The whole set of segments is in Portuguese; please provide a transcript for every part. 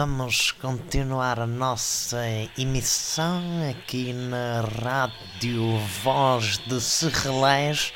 Vamos continuar a nossa emissão aqui na Rádio Voz de Serrelés.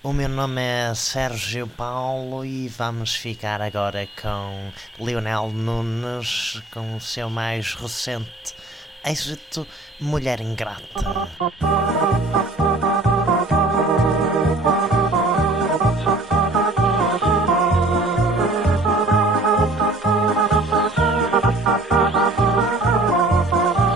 O meu nome é Sérgio Paulo e vamos ficar agora com Lionel Nunes com o seu mais recente êxito Mulher Ingrata.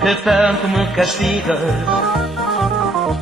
Que tanto me castiga.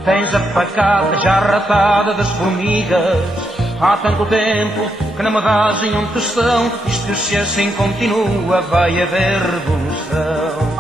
Tens a facada já ratada das formigas. Há tanto tempo que não me dás nenhum tostão. Isto se assim continua, vai haver revolução.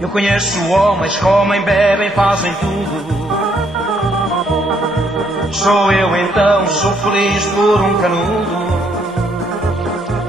Eu conheço homens, comem, bebem, fazem tudo. Sou eu então, sou feliz por um canudo.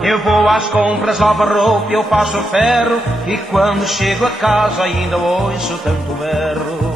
Eu vou às compras, lavo roupa, eu passo ferro E quando chego a casa ainda ouço tanto berro.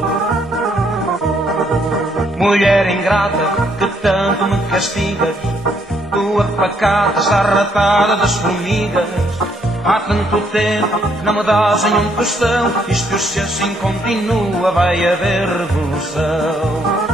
Mulher ingrata que tanto me castigas Tua facada está ratada das formigas. Há tanto tempo que não me dás nenhum tostão Isto se assim continua vai haver revolução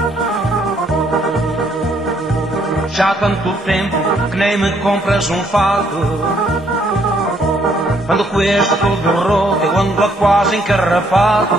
já há tanto tempo que nem me compras um fato. Ando com este todo roto, eu ando a quase encarrapado.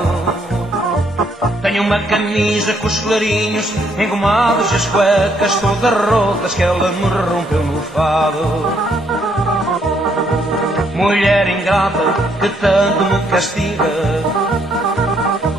Tenho uma camisa com os colarinhos engomados e as cuecas todas rotas que ela me rompeu no fado. Mulher ingrata que tanto me castiga.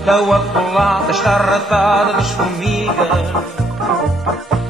Tão apolada, está ratada das formigas.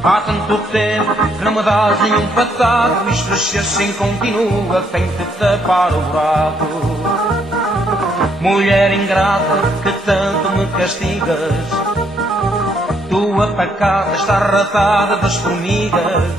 Há tanto tempo que não me dás nenhum pataco Isto assim continua tem que tapar o buraco. Mulher ingrata que tanto me castigas. Tua pacata está ratada das formigas.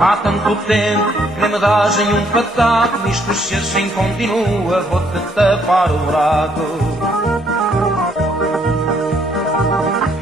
Há tanto tempo que não me dás nenhum pataco Isto assim continua vou-te tapar o buraco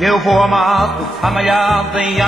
eu vou a mato, a malhada e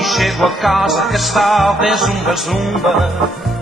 chego a casa que está de zumba zumba.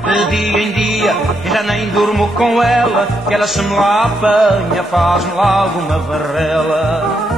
De dia em dia e já nem durmo com ela. Que ela se me lá apanha, faz-me logo uma varrela.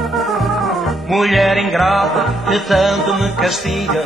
Mulher ingrata que tanto me castiga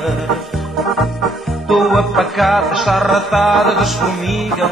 Tua pacata está ratada das formigas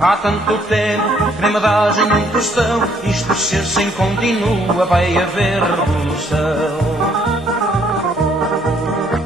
Há tanto tempo que nem me dás nenhum tostão Isto se assim continua vai haver revolução.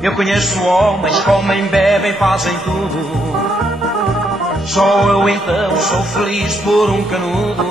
Eu conheço homens, comem, bebem, fazem tudo. Só eu então sou feliz por um canudo.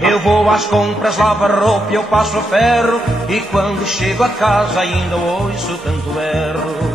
Eu vou às compras, lavo a roupa, eu passo a ferro. E quando chego a casa ainda ouço tanto berro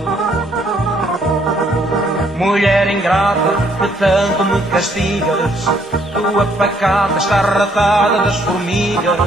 Mulher ingrata que tanto me castigas Tua pacata está ratada das formigas.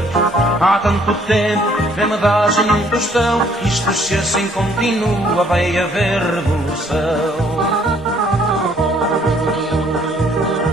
Há tanto tempo que me dás em um tostão. Isto se assim continua vai haver revolução.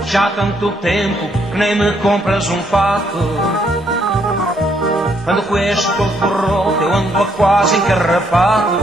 Já há tanto tempo que nem me compras um fato Ando com este corpo roto, eu ando a quase encarrapado.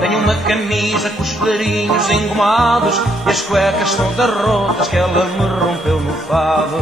Tenho uma camisa com os clarinhos engomados e as cuecas todas rotas que ela me rompeu no fado.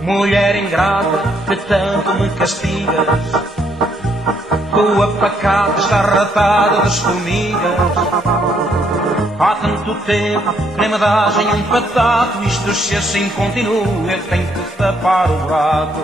Mulher ingrata que tanto me castigas, tua pacata está ratada das formigas. Há tanto tempo nem me dás um patato Isto se assim continua eu tenho que tapar o buraco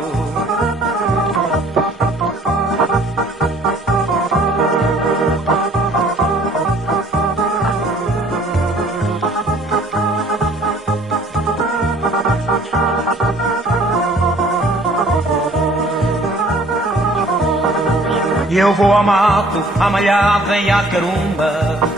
Eu vou ao mato, à malhada e à carumba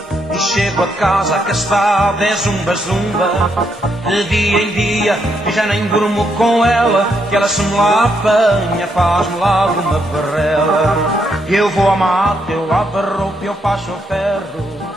chego a casa que está de zumba zumba. De dia em dia e já nem durmo com ela Que ela se me lá apanha, faz-me logo uma barrela Eu vou ao mato, eu lavo a roupa, eu passo o ferro.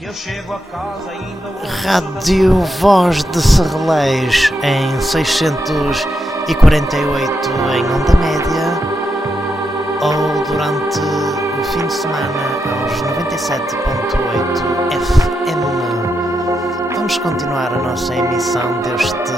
Eu chego a casa ainda Rádio Voz de Serrelês em 600 e 48 em onda média ou durante o fim de semana aos 97.8 FM. Vamos continuar a nossa emissão deste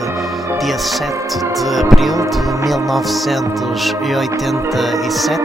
dia 7 de abril de 1987.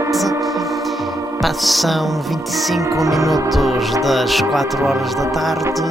Passam 25 minutos das 4 horas da tarde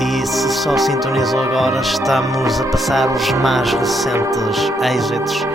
e se só sintonizou agora, estamos a passar os mais recentes êxitos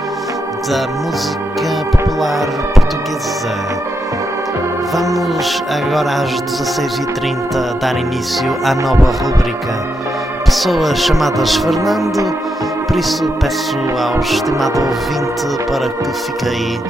da música popular portuguesa. Vamos agora às 16h30 dar início à nova rubrica Pessoas chamadas Fernando, por isso peço ao estimado ouvinte para que fique aí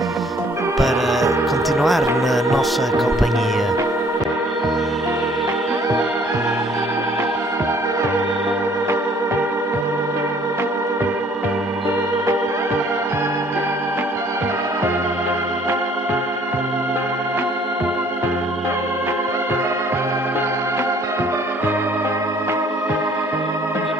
para continuar na nossa companhia.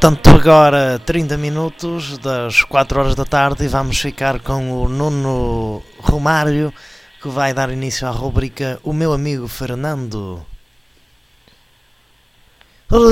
Portanto, agora 30 minutos das 4 horas da tarde e vamos ficar com o Nuno Romário que vai dar início à rubrica O meu amigo Fernando.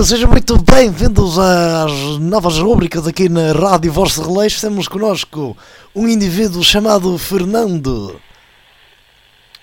Sejam muito bem-vindos às novas rubricas aqui na Rádio Voz de. Temos connosco um indivíduo chamado Fernando.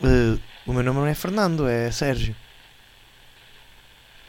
Eh, o meu nome não é Fernando, é Sérgio.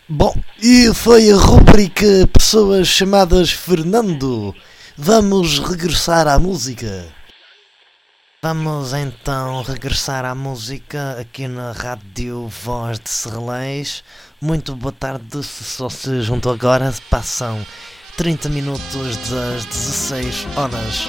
Bom, e foi a rubrica Pessoas chamadas Fernando. Vamos regressar à música. Vamos então regressar à música aqui na Rádio Voz de Serrelês. Muito boa tarde, se só se juntou agora, passam 30 minutos das 16 horas.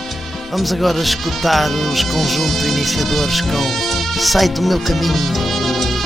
Vamos agora escutar os conjunto iniciadores com Sai do meu caminho,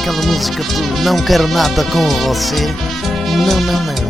aquela música do Não Quero Nada com Você. Não, não, não.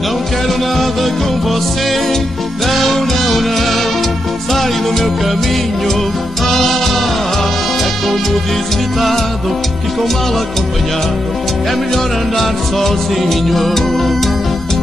Não quero nada com você, não, não, não. Sai do meu caminho. Ah, é como diz ditado que com mal acompanhado é melhor andar sozinho.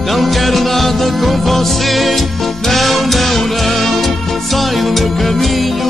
Não quero nada com você, não, não, não. Sai do meu caminho.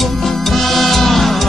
Ah,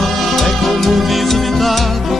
é como diz o ditado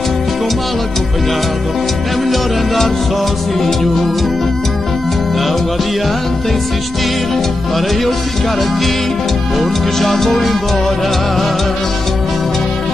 acompanhado é melhor andar sozinho. Não adianta insistir para eu ficar aqui, porque já vou embora.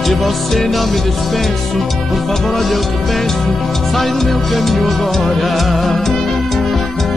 De você não me despeço, por favor, olha, eu te peço, sai do meu caminho agora.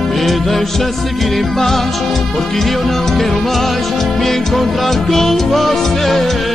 Me deixa seguir em paz, porque eu não quero mais me encontrar com você.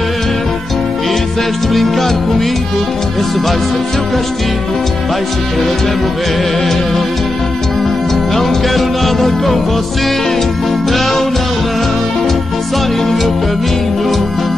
Quiseste brincar comigo, esse vai ser seu castigo, vai sofrer até morrer. Não quero nada com você, não, não, não. Sai do meu caminho.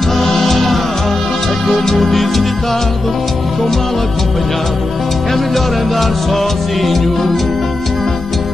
Ah, é como diz o ditado, com mal acompanhado é melhor andar sozinho.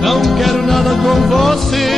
Não quero nada com você,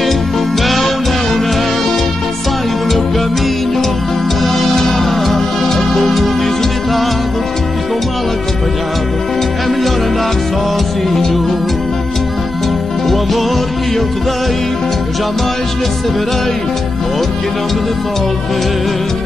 eu te dei, eu jamais receberei, porque não me devolves.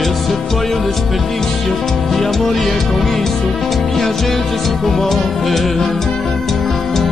Esse foi um desperdício de amor e é com isso que a gente se comove.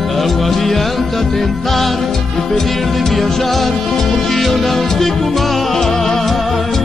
Não adianta tentar e pedir de viajar, porque eu não fico mais.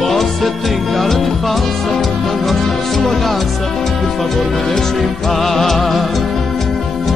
Você tem cara de falsa, não gosto da sua raça, por favor me deixe em paz.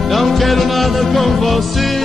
Não quero nada com você,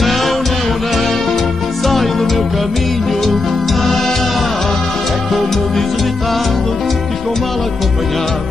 não, não, não. Sai do meu caminho. Ah, é como diz o ditado que com mal acompanhado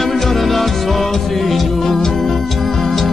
é melhor andar sozinho.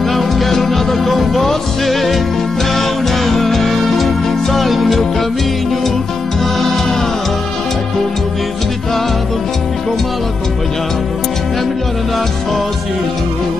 Não quero nada com você, não, não, não. Sai do meu caminho. Ah, é como diz o ditado que com mal acompanhado é melhor andar sozinho.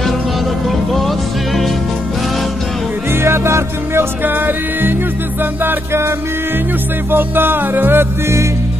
Quero nada com você. Não, não. Queria dar-te meus carinhos, desandar caminhos sem voltar a ti.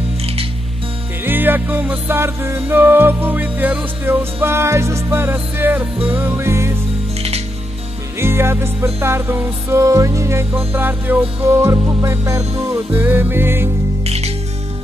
Queria começar de novo e ter os teus beijos para ser feliz. Queria despertar de um sonho e encontrar teu corpo bem perto de mim.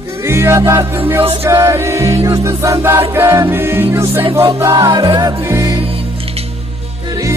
Queria dar-te meus carinhos, desandar caminhos sem voltar a ti.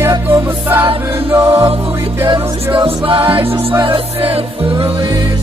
Queria começar de novo e ter os teus beijos para ser feliz.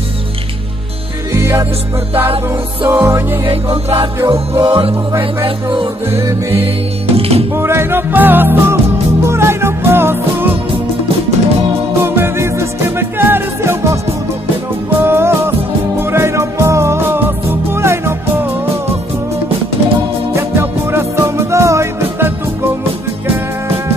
Queria despertar de um sonho e encontrar teu corpo bem perto de mim. Porém não posso, porém não posso. Tu me dizes que me queres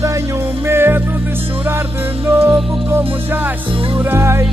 tenho medo de chorar de novo como já chorei.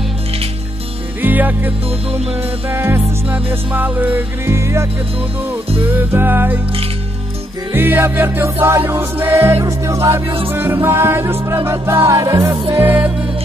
Queria que tudo me desses na mesma alegria que tudo te dei. Queria ver teus olhos negros, teus lábios vermelhos para matar a sede.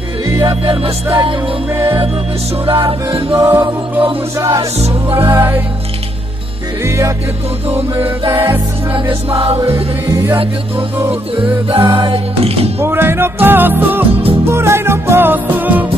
Queria ver, mas tenho medo de chorar de novo como já chorei. Queria que tudo me desses na mesma alegria que tudo te dei. Porém não posso, porém não posso.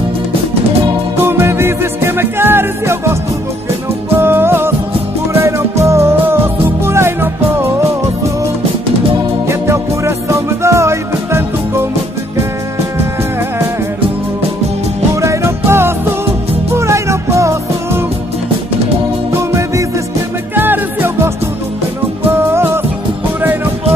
Tu me dizes que me queres e eu gosto do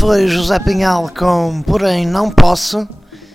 foi José Pinhal com Porém Não Posso.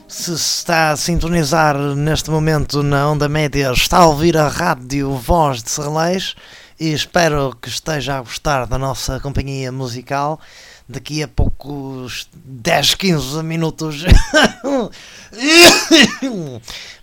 Se está a sintonizar neste momento na onda média, está a ouvir a rádio Voz de Serrelês e espero que esteja a gostar da nossa companhia musical. Daqui a poucos 10, 15 minutos.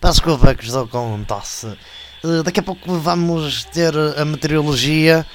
Peço desculpa que estou com tosse. Eh, Daqui a pouco vamos ter a meteorologia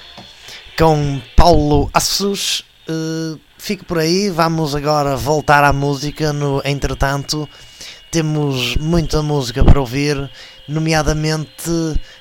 com Paulo Assus. Uh, fique por aí, vamos agora voltar à música. No entretanto, temos muita música para ouvir, nomeadamente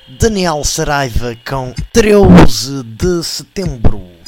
Daniel Saraiva com 13 de setembro.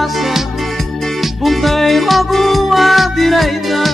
Praça, voltei logo à direita.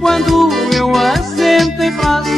Quando eu assento em praça,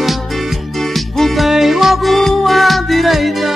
voltei logo à direita.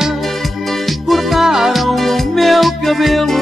Cortaram o meu cabelo,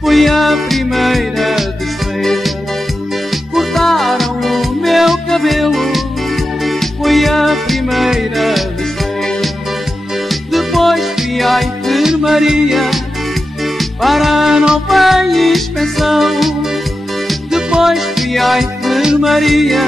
foi a primeira desfeita. Cortaram o meu cabelo, foi a primeira desfeita. Depois fui à enfermaria para a nova inspeção. Depois fui à enfermaria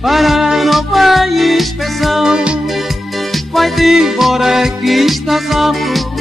para a nova inspeção. Vai-te embora que estás apto,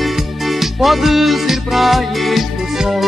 podes ir para a instrução.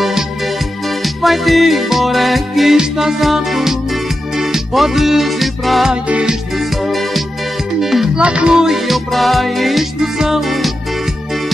Vai-te embora que estás apto, podes ir para a instrução. Lá fui eu para a instrução,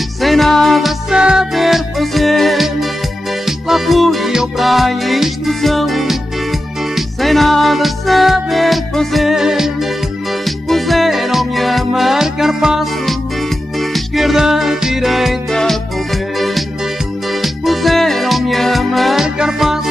sem nada saber fazer. Lá fui eu para a instrução, sem nada saber fazer. Puseram-me a marcar passo, esquerda, direita, volver. Puseram-me a marcar passo,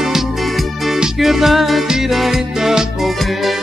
esquerda. direita, qualquer.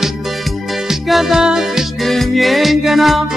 Cada vez que me enganava,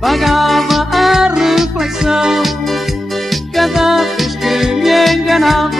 pagava a reflexão. Vez que me enganava,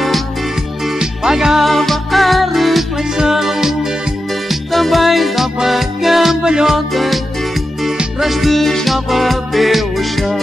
pagava a reflexão. Também dava cambalhota, rastejava pelo chão.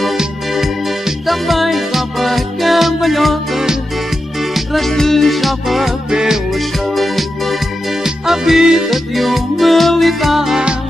Também dava cambalhota, rastejava pelo chão. A vida de um militar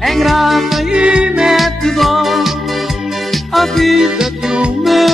é ingrata e mete dó. A vida de um militar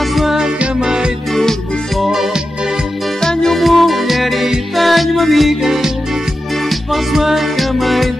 faço a cama e durmo só. Tenho mulher e tenho amiga, faço a cama e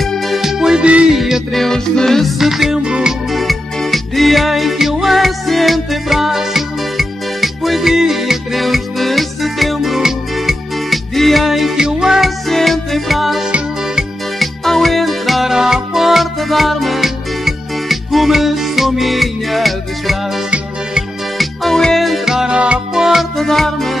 porta da arma,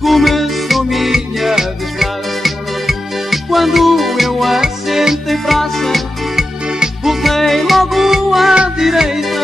começou minha desgraça. Quando eu assentei praça, voltei logo à direita.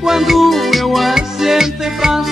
Quando eu assentei praça,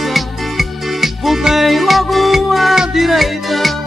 voltei logo à direita.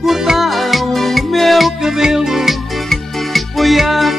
Cortaram o meu cabelo, foi a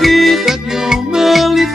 vida de um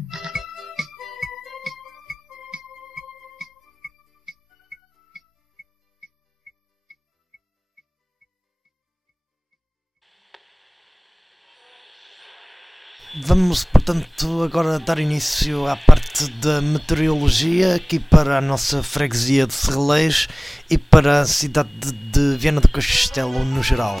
portanto, agora dar início à parte da meteorologia aqui para a nossa freguesia de Serrelês e para a cidade de, Viana do Castelo no geral.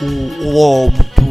Olá, muito,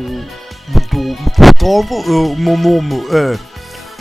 muito, muito tarde. Eh, O meu nome é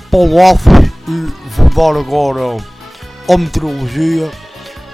Paulo Alves e vou dar agora a meteorologia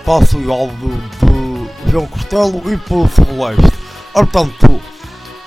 para a cidade de João Castelo e para o Celeste. Portanto,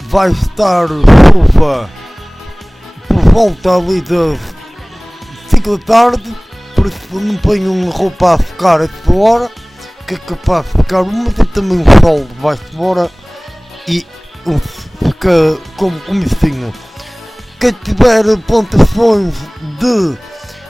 vai estar chuva por volta ali das 5 da tarde, por isso não ponham roupa a secar a essa hora, que é capaz de ficar muito e também o sol vai-se embora e fica como comecinho. Quem tiver plantações de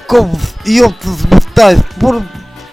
couves e outros vegetais, por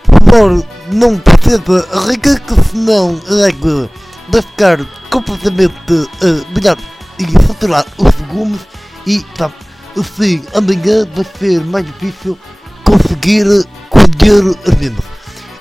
favor, não precisa rica, que senão que vai ficar completamente uh, melhor e saturar os legumes e sabe, assim amanhã vai ser mais difícil conseguir colher as vendas.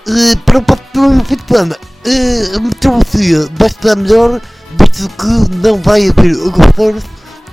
Uh, para o próximo fim de semana, uh, a meteorologia vai estar melhor, visto que não vai haver agressores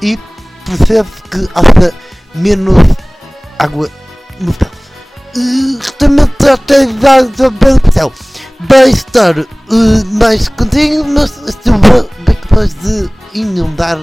e percebe que haja menos água no céu. Uh, Justamente até a céu vai estar uh, mais contínuo, mas a chuva vai capaz de inundar.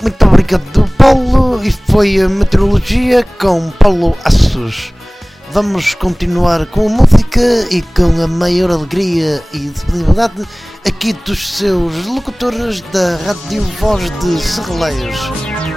Muito obrigado, Paulo. Isto foi a meteorologia com Paulo Assos. Vamos continuar com a música e com a maior alegria e disponibilidade aqui dos seus locutores da Rádio Voz de Serreleiros.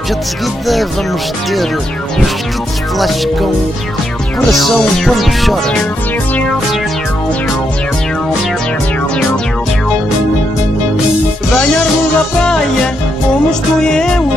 Já de seguida vamos ter os kits flash com Coração Quando Chora. na praia, fomos tu e eu.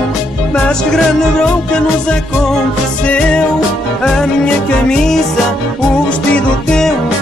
Mas que grande bronca nos aconteceu. A minha camisa, o vestido teu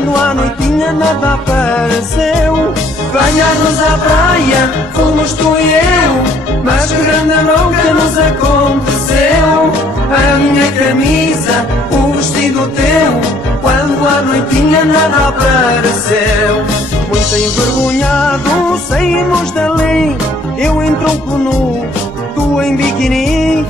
quando à noitinha nada apareceu. Banhar-nos à praia, fomos tu e eu, mas que grande bronca nos aconteceu. A minha camisa, o vestido teu, quando à noitinha nada apareceu. Muito envergonhado saímos dali, eu em tronco nu, tu em biquíni.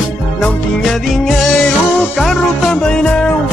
Não tinha dinheiro, carro também não,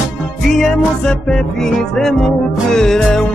viemos a pé, fizemos verão.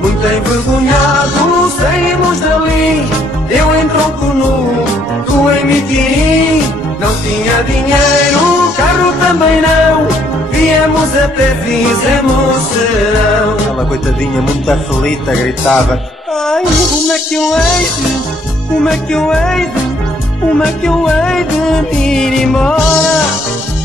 Muito envergonhado saímos dali, eu em tronco nu, tu em biquíni. Não tinha dinheiro, carro também não, viemos a pé, fizemos serão. Ela coitadinha muito aflita gritava Ai, como é que eu hei de, como é que eu hei de, como é que eu hei de ir embora?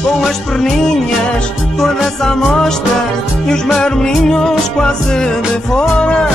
Com as perninhas todas à mostra e os marminhos quase de fora.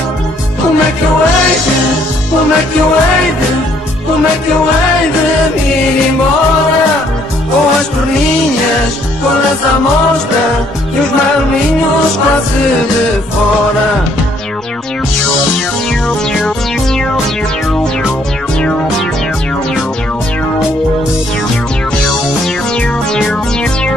Como é que eu hei de, como é que eu hei de, como é que eu hei de ir embora? Com as perninhas todas à mostra e os marminhos quase de fora.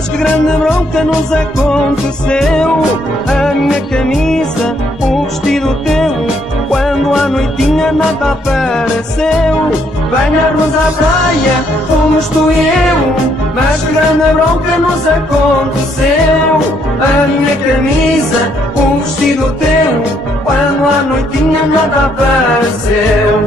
Mas que grande bronca nos aconteceu. A minha camisa, o vestido teu, quando à noitinha nada apareceu. Banhar-nos à praia, fomos tu e eu, mas que grande bronca nos aconteceu. A minha camisa, o vestido teu, quando à noitinha nada apareceu.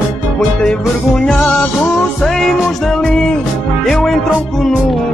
Muito envergonhado saímos dali, eu em tronco nu,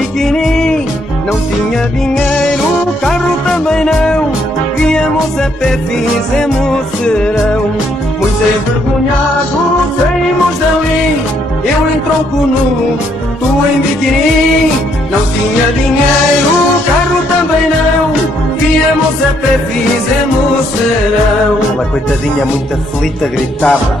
Não tinha dinheiro, carro também não, viemos a pé, fizemos serão. Muito envergonhado saímos dali, eu em tronco nu, tu em biquíni. Não tinha dinheiro, carro também não, viemos a pé, fizemos serão. Ela coitadinha muito aflita gritava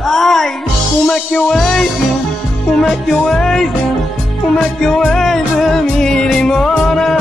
Ai, como é que eu hei como é que eu hei como é que eu hei de me ir embora?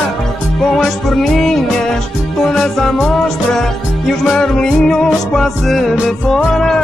Com as perninhas todas à mostra e os marmelinhos quase de fora.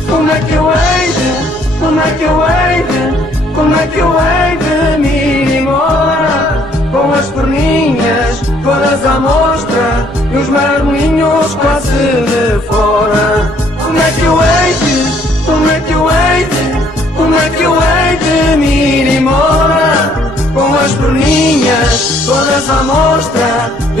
Como é que eu hei de, como é que eu hei de, como é que eu hei de me ir embora? Com as perninhas todas à mostra e os marmelinhos quase de fora. Como é que eu hei de, como é que eu hei de, como é que eu hei de me ir embora? Com as perninhas todas à mostra e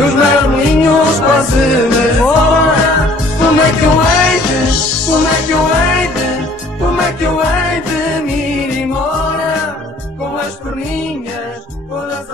os marmelinhos quase de fora. Como é que eu hei de, como é que eu hei de, como é que eu hei de me ir embora? Com as perninhas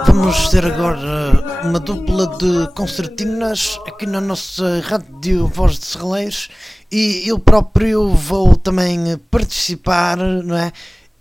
Vamos ter agora uma dupla de concertinas aqui na nossa rádio Voz de Serreleiros e eu próprio vou também participar, não é?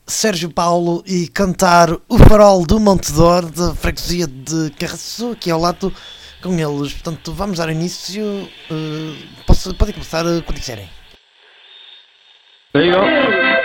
Sérgio Paulo e cantar o farol do Montedor da freguesia de Carraçu, aqui ao lado com eles. Portanto, vamos dar início. eh, posso, podem começar eh, quando quiserem. O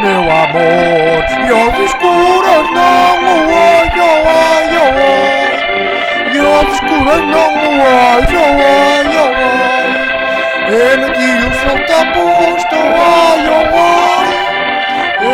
meu amor E aos escuros não Oi, oi, oi, oi E aos escuros não Oi, oi, oi, oi ele aqui o sol está posto, ai, oh, ai.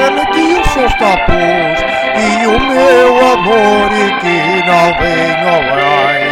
Ele aqui o sol está posto e o meu amor aqui não vem, oh, ai.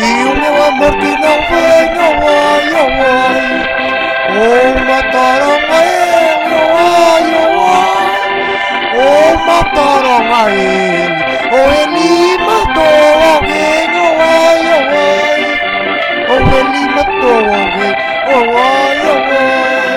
E o meu amor que não vem, oh, ai, oh, ai. Oh, mataram a ele, oh, ele matou alguém, oh, ai, oh, ai. Oh, ele matou alguém, oh, ai, oh, ai.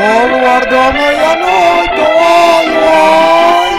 Oh, luar da meia-noite, oh, ai, oh, ai.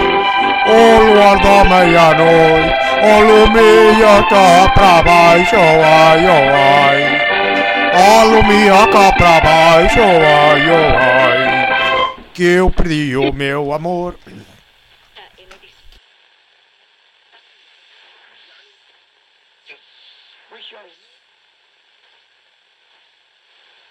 O luar da meia-noite, alumia cá pra baixo, ai, oh, ai. Alumia cá pra baixo, ai, oh, ai. Que eu perdi o meu amor.